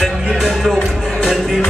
En je bent op met die.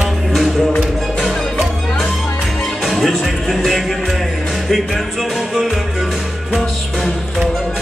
Je zegt je tegen mij, ik ben zo ongelukkig, was mijn fout.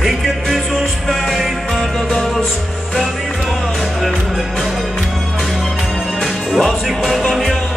Ik heb nu zo'n spijt, maar dat alles kan niet laten. Was ik maar van jou,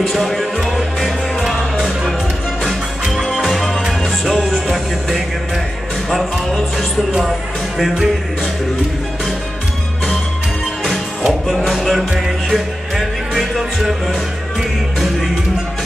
ik zou je nooit meer verlaten. Zo sprak je tegen mij, maar alles is te laat, ben weer eens verliefd. Op een ander meisje en ik weet dat ze me niet belieft.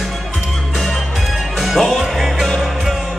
Maar ik het wel,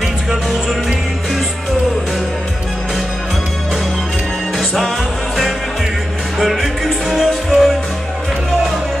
niets kan onze liefde storen. Samen zijn we nu gelukkig zoals nooit tevoren.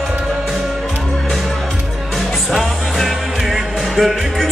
Samen zijn we nu gelukkig